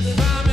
the family.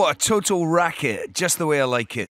What a total racket, just the way I like it.